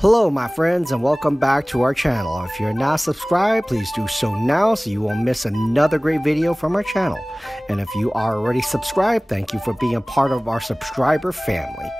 Hello, my friends, and welcome back to our channel. If you're not subscribed, please do so now so you won't miss another great video from our channel. And if you are already subscribed, thank you for being a part of our subscriber family.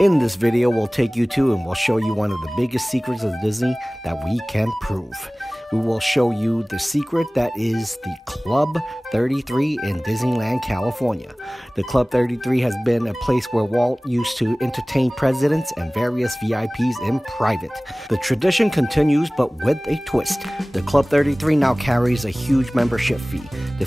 In this video, we'll take you to and we'll show you one of the biggest secrets of Disney that we can prove. We will show you the secret that is the Club 33 in Disneyland, California. The Club 33 has been a place where Walt used to entertain presidents and various VIPs in private. The tradition continues, but with a twist. The Club 33 now carries a huge membership fee. The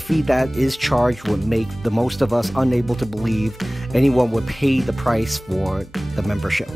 fee that is charged would make the most of us unable to believe anyone would pay the price for the membership.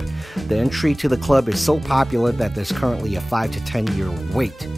The entry to the club is so popular that there's currently a 5 to 10 year wait.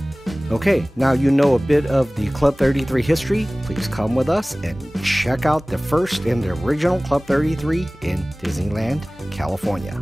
Okay, now you know a bit of the Club 33 history. Please come with us and check out the first and the original Club 33 in Disneyland, California.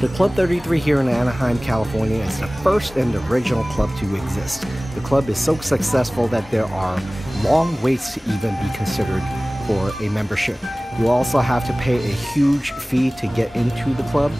The Club 33 here in Anaheim, California is the first and original club to exist. The club is so successful that there are long waits to even be considered for a membership. You also have to pay a huge fee to get into the club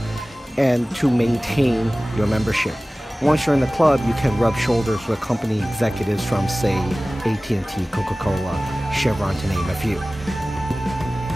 and to maintain your membership. Once you're in the club, you can rub shoulders with company executives from, say, AT&T, Coca-Cola, Chevron, to name a few.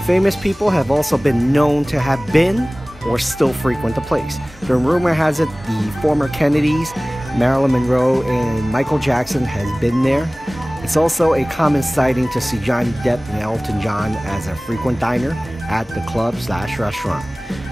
Famous people have also been known to have been or still frequent the place. The rumor has it the former Kennedys, Marilyn Monroe, and Michael Jackson has been there. It's also a common sighting to see Johnny Depp and Elton John as a frequent diner at the club slash restaurant.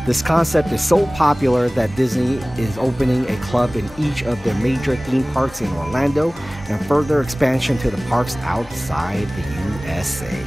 This concept is so popular that Disney is opening a club in each of their major theme parks in Orlando and further expansion to the parks outside the USA.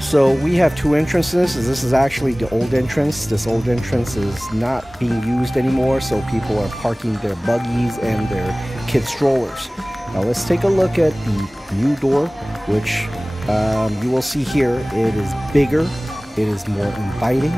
So we have two entrances. This is actually the old entrance. This old entrance is not being used anymore, so people are parking their buggies and their kid strollers. Now let's take a look at the new door, which um, you will see here. It is bigger, it is more inviting,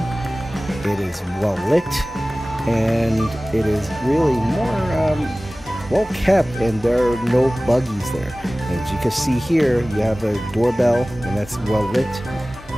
it is well lit, and it is really more um, well kept, and there are no buggies there. As you can see here, you have a doorbell, and that's well lit.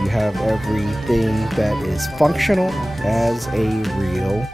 You have everything that is functional as a real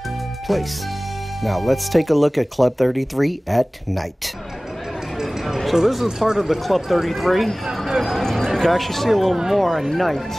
place. Now let's take a look at Club 33 at night. So this is part of the Club 33. You can actually see a little more at night.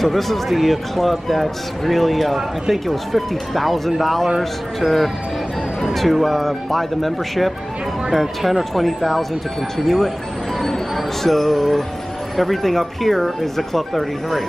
So this is the uh, club that's really, uh, I think it was $50,000 to to uh, buy the membership and 10 or 20,000 to continue it. So everything up here is the Club 33.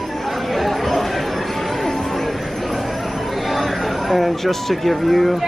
And just to give you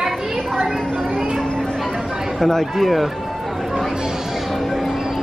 an idea,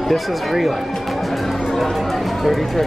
this is real. 33.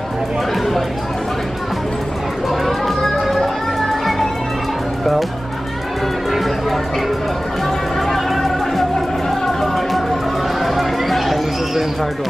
Bell. And this is the entire door.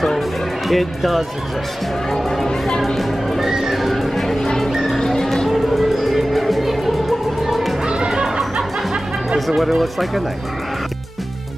So it does exist. Is what it looks like at night.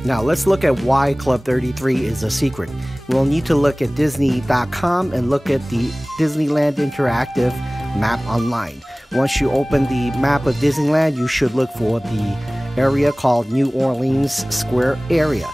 Now let's look at why Club 33 is a secret. We'll need to look at Disney.com and look at the Disneyland Interactive map online. Once you open the map of Disneyland, you should look for the area called New Orleans Square area.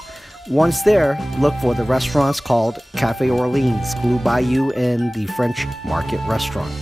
Once there, look for the restaurants called Cafe Orleans, Blue Bayou, and the French Market Restaurant.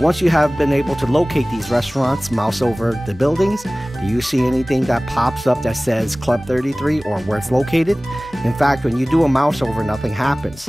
Once you have been able to locate these restaurants, mouse over the buildings. Do you see anything that pops up that says Club 33 or where it's located? In fact, when you do a mouse over, nothing happens.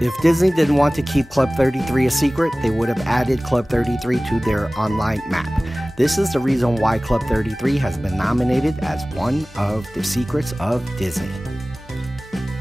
If Disney didn't want to keep Club 33 a secret, they would have added Club 33 to their online map. This is the reason why Club 33 has been nominated as one of the secrets of Disney.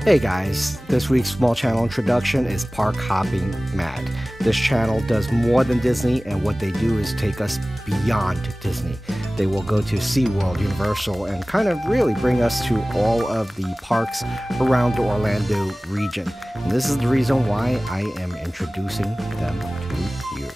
Hey guys, this week's small channel introduction is Park Hopping Mad. This channel does more than Disney, and what they do is take us beyond Disney. They will go to SeaWorld, Universal, and kind of really bring us to all of the parks around the Orlando region. And this is the reason why I am introducing them to you.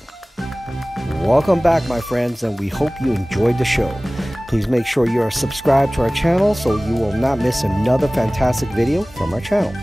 Welcome back, my friends, and we hope you enjoyed the show. Please make sure you are subscribed to our channel so you will not miss another fantastic video from our channel.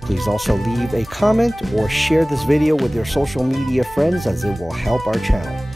Please also leave a comment or share this video with your social media friends as it will help our channel.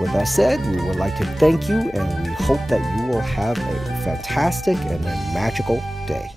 With that said, we would like to thank you and we hope that you will have a fantastic and a magical day.